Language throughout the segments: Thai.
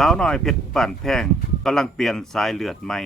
สาวน้อยเพชรป่านแพงกำลังเปลี่ยนสายเลือดใหม่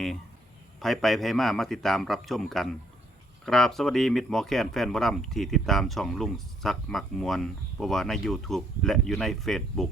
ไผไปไผมามาติดตามรับชมกันกราบสวัสดีมิตรหมอแคนแฟนบรัมที่ติดตามช่องลุงซักมักมวลบว่าใน YouTube และอยู่ใน Facebook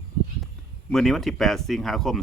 มื่อนี้วันที่ 8 สิงหาคม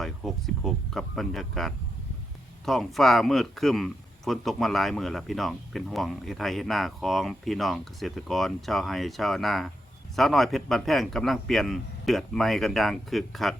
2566 กับบรรยากาศท้องฟ้ามืดครึ้มฝนตกมาหลายมือแล้วพี่น้องเป็นห่วงเฮ็ดไร่เฮ็ดนาของพี่น้องเกษตรกร ชาวไร่ชาวนาสาวน้อยเพชรบานแพงกำลังเปลี่ยนเลือดใหม่กันอย่างคึกคัก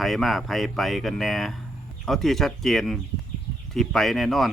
ไผมาไผไปกันแน่ เอาที่ชัดเจนที่ไปแน่นอน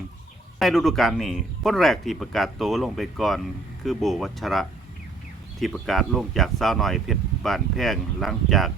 ในฤดูกาลนี้คนแรกที่ประกาศโตลงไปก่อนคือโบวัชระ ที่ประกาศลงจากสาวน้อยเพชรบานแพงหลังจาก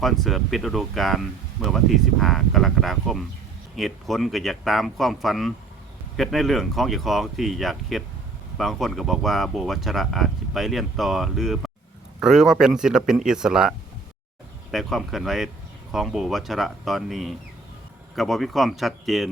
คอนเสิร์ตปิดฤดูกาลเมื่อวันที่ 15 กรกฎาคม เหตุผลก็อยากตามความฝันเพชรในเรื่องของเจ้าของที่อยากเฮ็ดบางคนก็บอกว่าโบวัชระอาจไปเรียนต่อหรือ หรือมาเป็นศิลปินอิสระ แต่ความเคลื่อนไหว ของโบวัชระตอนนี้ก็บ่มีความชัดเจน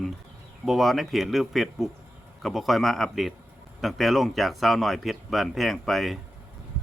บวาในเพจหรือ Facebook ก็บ่ค่อยมาอัปเดต ตั้งแต่ลงจากสาวน้อยเพชรบานแพงไป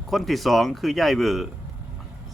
คนที่สองคือย่ายเวอร์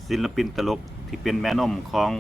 ศิลปินตลกที่เป็นแม่นมของ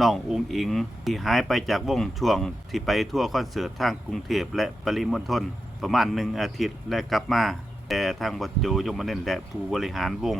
น้องอุงอิง ที่หายไปจากวงช่วงที่ไปทั่วคอนเสิร์ตทางกรุงเทพและปริมณฑลประมาณหนึ่งอาทิตย์และกลับมา แต่ทางวัดโจยมเน้นและผู้บริหารวง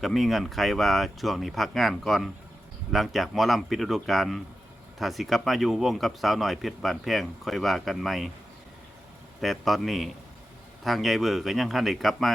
ก็มีเงินไขว่าช่วงนี้พักงานก่อน หลังจากหมอลำปิดฤดูกาลถ้าสิกลับมาอยู่วงกับสาวหน่อยเพชรบานแพงค่อยว่ากันใหม่ แต่ตอนนี้ทางยายเบอร์ก็ยังทันได้กลับมา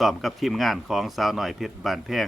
ตอมกับทีมงานของสาวหน่อยเพชรบานแพง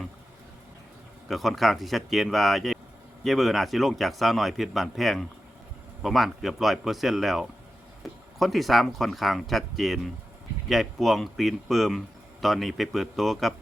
ก็ค่อนข้างที่ชัดเจนว่ายายยายเบอร์น่าสิลงจากสาวหน่อยเพชรบานแพงประมาณเกือบร้อยเปอร์เซ็นต์แล้ว คนที่สามค่อนข้างชัดเจนยายปวงตีนเปิมตอนนี้ไปเปิดโตวกับ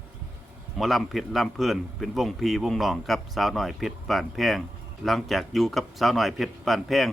หมอลำเพชรลำเพื่อนเป็นวงพีวงน้องกับสาวหน่อยเพชรป่านแพง หลังจากอยู่กับสาวหน่อยเพชรป่านแพง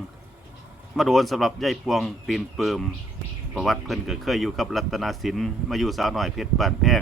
มาโดนสำหรับยายปวงตีนเปิมประวัติเพิ่อนก็เคยอยู่กับรัตนศิลป์มาอยู่สาวหน่อยเพชรป่านแพง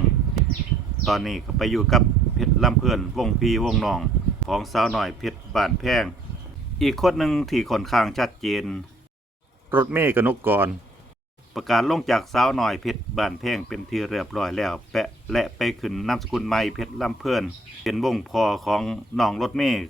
ตอนนี้ก็ไปอยู่กับเพชรลำเพื่อนวงพีวงน้องของสาวหน่อยเพชรป่านแพง อีกคนหนึ่งที่ค่อนข้างชัดเจน รถเมย์กนกกร ประกาศลงจากสาวหน่อยเพชรบ้านแพงเป็นที่เรียบร้อยแล้ว แปะและไปขึ้นนามสกุลใหม่เพชรลำเพื่อนเป็นวงพอของน้องรถเมฆ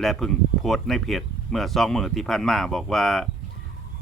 และพึ่งโพสในเพจเมื่อสองมือที่ผ่านมาบอกว่า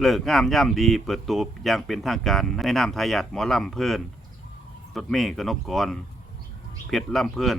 เลิกงามย่ำดีเปิดตัวอย่างเป็นทางการในนามทายาทหมอลำเพื่อนรถเมฆกนกกรเพชรลำเพื่อน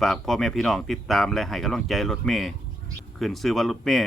ฝากพ่อแม่พี่น้องติดตามและให้กำลังใจรถเมฆขึ้นซื้อว่ารถเมฆ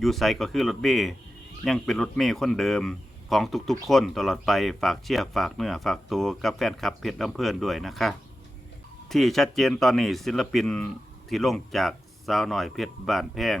อยู่ไสก็คือรถเมฆยังเป็นรถเมฆคนเดิม ของทุกๆ คนตลอดไปฝากเชียร์ฝากเนื้อฝากตัวกับแฟนคลับเพชรลำเพลินด้วยนะคะ ที่ชัดเจนตอนนี้ศิลปินที่ลงจากสาวหน่อยเพชรบ้านแพง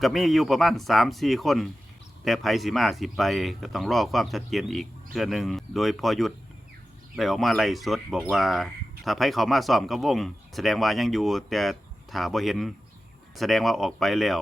ก็มีอยู่ประมาณ 3-4 คน แต่ไผสิมาสิไปก็ต้องรอความชัดเจนอีกเทื่อหนึ่งโดยพอหยุดได้ออกมาไล่สดบอกว่า ถ้าไผเขามาซ้อมกับวง แสดงว่ายังอยู่ แต่ถ้าบ่เห็น แสดงว่าออกไปแล้ว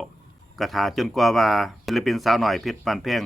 กระถาจนกว่าว่าศิลปินสาวหน่อยเพชรบ้านแพง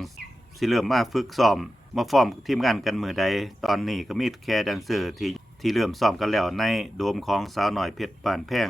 สิเริ่มมาฝึกซ้อม มาฟอร์มทีมงานกันมือใด ตอนนี้ก็มีแค่แดนเซอร์ที่ที่เริ่มซ้อมกันแล้วในโดมของสาวหน่อยเพชรบานแพง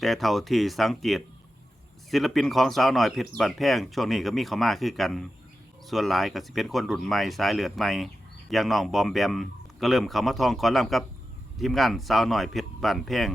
แต่เท่าที่สังเกต ศิลปินของสาวหน่อยเพชรบานแพง ช่วงนี้ก็มีเข้ามาคือกัน ส่วนหลายก็สิเป็นคนรุ่นใหม่สายเลือดใหม่ อย่างน้องบอมแบม ก็เริ่มเข้ามาทองคอล่ำกับทีมงานสาวหน่อยเพชรบานแพง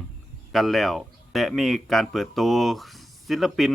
กันแล้วและมีการเปิดตัวศิลปิน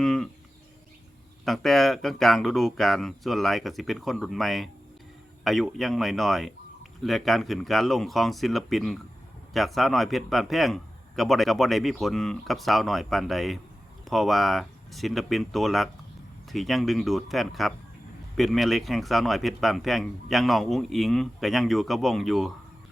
ตั้งแต่กลางๆฤดูกาลส่วนหลายก็สิเป็นคนรุ่นใหม่ อายุยังน้อยๆและการขึ้นการลงของศิลปิน จากสาวน้อยเพชรบ้านแพงก็บ่ได้ก็บ่ได้มีผลกับสาวน้อยปานใด เพราะว่าศิลปินตัวหลักที่ยังดึงดูดแฟนคลับ เป็นแม่เล็กแห่งสาวน้อยเพชรบ้านแพงยังน้องอุ้งอิงก็ยังอยู่กับวงอยู่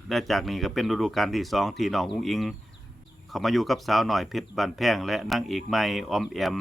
และจากนี้ก็เป็นฤดูกาลที่สองที่น้องอุ้งอิง เขามาอยู่กับสาวน้อยเพชรบานแพงและนางเอกใหม่ออมแอม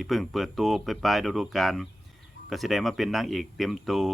ที่เพิ่งเปิดตัวไปปลายฤดูกาลก็แสดงมาเป็นนางเอกเต็มตัว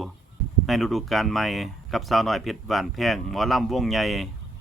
ในฤดูกาลใหม่กับสาวน้อยเพชรบานแพงหมอลำวงใหญ่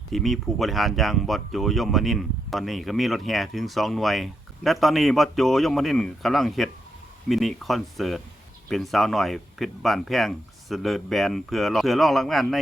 ที่มีผู้บริหารอย่างบอดโจยมนิน ตอนนี้ก็มีรถแห่ถึง 2 หน่วย และตอนนี้บอดโจยมนินกำลังเฮ็ดมินิคอนเสิร์ตเป็นสาวหน้อยเพชรบานแพงเสดิร์ดแบนเพื่อรองเพื่อรองรับงานใน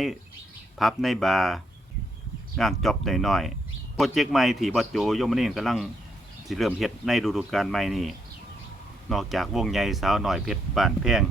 พับในบาร์งานจอบหน่อยๆโปรเจกต์ใหม่ที่บอดโจยมนินกำลังสิเริ่มเฮ็ดในฤดูกาลใหม่นี้ นอกจากวงใหญ่สาวหน่อยเพชรบ้านแพง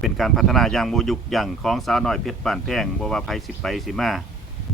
เป็นการพัฒนาอย่างโมยุกอย่างของสาวหน่อยเพชรบ้านแพงบ่ว่าไผสิไปสิมา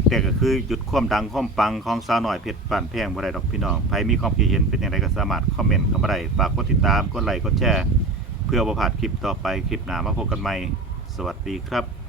แต่ก็คือหยุดความดังความปังของสาวหน่อยเพชรบานแพงบ่ได้ดอกพี่น้องใครมีความคิดเห็นเป็นอย่างไรก็สามารถคอมเมนต์เข้ามาได้ฝากกดติดตามกดไลค์กดแชร์เพื่อบ่พลาดคลิปต่อไปคลิปหน้ามาพบกันใหม่ สวัสดีครับ